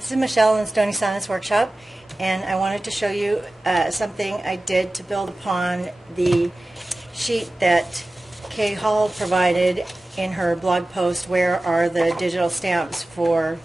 This is Michelle in Stony Science Workshop, and I wanted to show you uh, something I did to build upon the sheet that Kay Hall provided in her blog post, Where Are the Digital Stamps for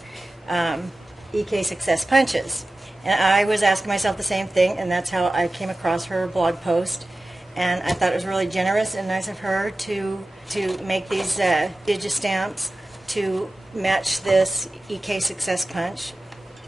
um, EK Success Punches? And I was asking myself the same thing, and that's how I came across her blog post. And I thought it was really generous and nice of her to to make these uh, digistamps to match this EK Success Punch,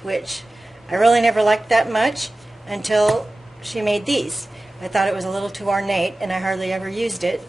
which I really never liked that much until she made these. I thought it was a little too ornate, and I hardly ever used it.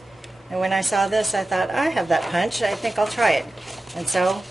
And when I saw this, I thought, I have that punch. I think I'll try it. And so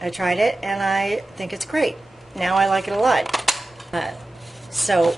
I tried it, and I think it's great. Now I like it a lot. Uh, so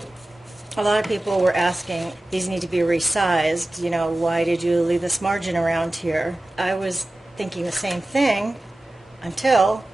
a lot of people were asking, these need to be resized. You know, why did you leave this margin around here? I was thinking the same thing until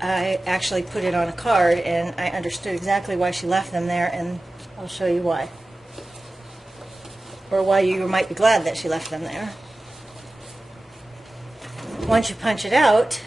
I actually put it on a card and I understood exactly why she left them there, and I'll show you why. Or why you might be glad that she left them there. Once you punch it out,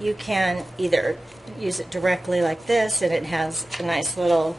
you can either use it directly like this and it has a nice little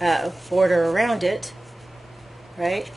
uh, border around it, right?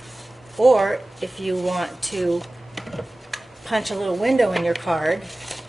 Or if you want to punch a little window in your card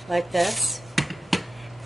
like this,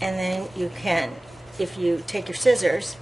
and then you can, if you take your scissors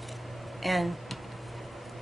and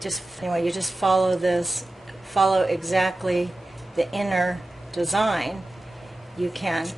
just, anyway, you just follow this, follow exactly the inner design, you can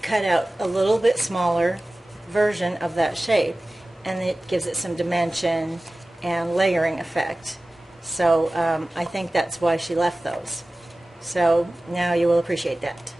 cut out a little bit smaller version of that shape and it gives it some dimension and layering effect. So um, I think that's why she left those. So now you will appreciate that.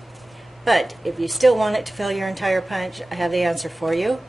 But if you still want it to fill your entire punch, I have the answer for you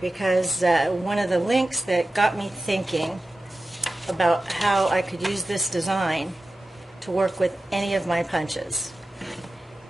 because uh, one of the links that got me thinking about how I could use this design to work with any of my punches.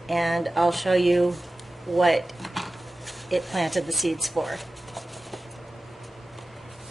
And I'll show you what it planted the seeds for.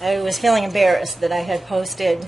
I was feeling embarrassed that I had posted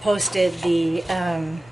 posted the um,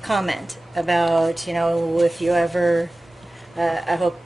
comment about you know if you ever uh, I hope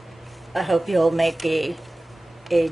I hope you'll make a a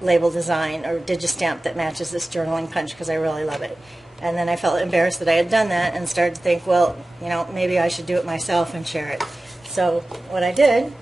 label design or digistamp that matches this journaling punch because I really love it. And then I felt embarrassed that I had done that and started to think, well, you know, maybe I should do it myself and share it. So what I did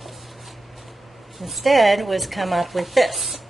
instead was come up with this.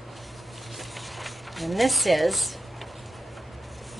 And this is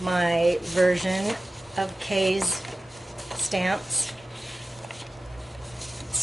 my version of Kay's stamps.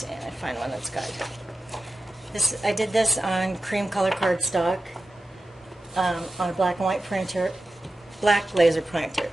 Let's I find one that's good. This I did this on cream color cardstock um, on a black and white printer, black laser printer.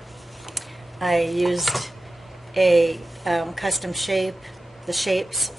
I used a um, custom shape, the shapes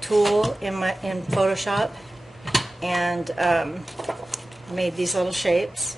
tool in my in Photoshop, and um, made these little shapes.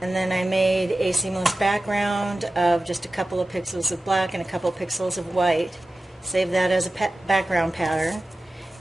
And then I made a seamless background of just a couple of pixels of black and a couple of pixels of white. Save that as a background pattern.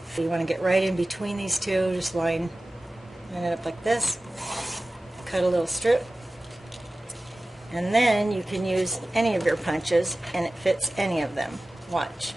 If you want to get right in between these two, just line, line it up like this. Cut a little strip. And then you can use any of your punches and it fits any of them. Watch.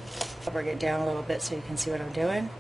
I'll bring it down a little bit so you can see what I'm doing.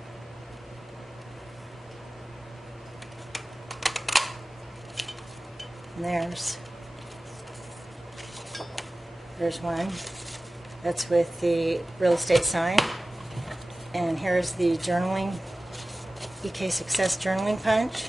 And there's there's one. That's with the real estate sign. And here's the journaling, EK Success journaling punch.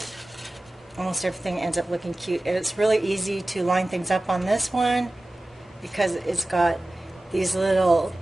Almost everything ends up looking cute. And it's really easy to line things up on this one because it's got these little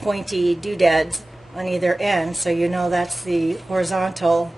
pointy doodads on either end, so you know that's the horizontal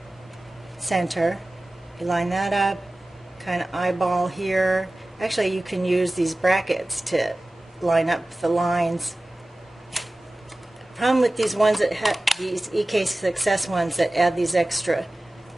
center. You line that up, kind of eyeball here. Actually, you can use these brackets to line up the lines. Problem with these ones that have these EK Success ones that add these extra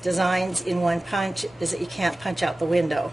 designs in one punch is that you can't punch out the window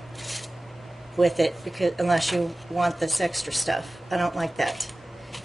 with it because unless you want this extra stuff. I don't like that.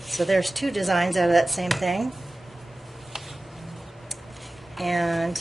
So there's two designs out of that same thing. And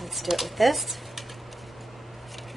let's do it with this.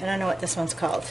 I don't know what this one's called,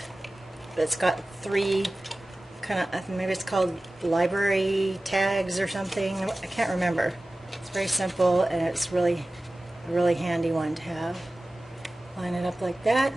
but it's got three kind of, maybe it's called library tags or something. I can't remember. It's very simple and it's really a really handy one to have. Line it up like that.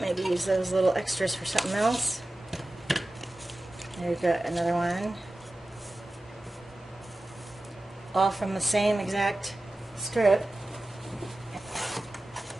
Maybe use those little extras for something else. There you've got another one. All from the same exact strip.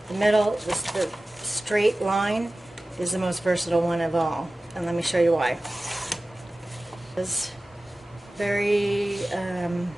The middle, the, the straight line is the most versatile one of all. And let me show you why. It's very, um,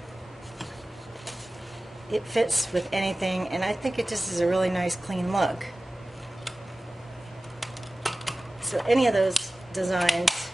it fits with anything, and I think it just is a really nice, clean look. So any of those designs,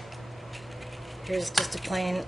here's just a plain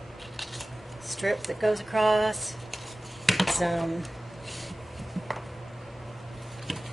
strip that goes across. Some,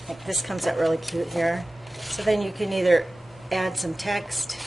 like this comes out really cute here. So then you can either add some text,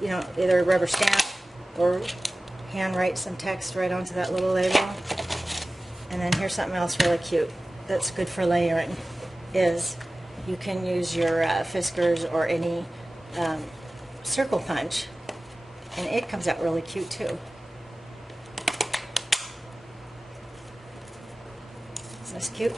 you know, either a rubber stamp or handwrite some text right onto that little label. And then here's something else really cute that's good for layering is you can use your uh, Fiskars or any um, circle punch and it comes out really cute too. Isn't this cute?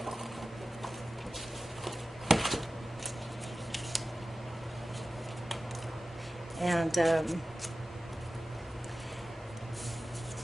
And um,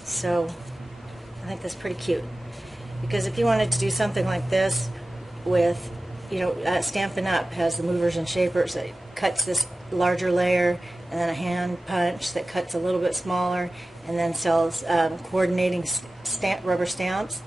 so I think that's pretty cute. Because if you wanted to do something like this with, you know, uh, Stampin' Up! has the movers and shapers that cuts this larger layer and then a hand punch that cuts a little bit smaller and then sells um, coordinating stamp, rubber stamps.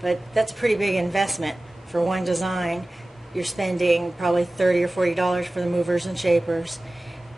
But that's a pretty big investment for one design. You're spending probably 30 or $40 for the movers and shapers,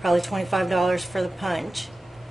probably $25 for the punch.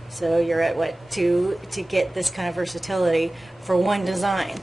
So you're at what two to get this kind of versatility for one design.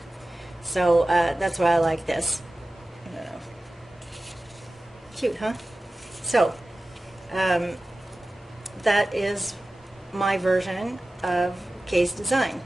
So uh, that's why I like this. Cute, huh? So um, that is my version of Kay's design.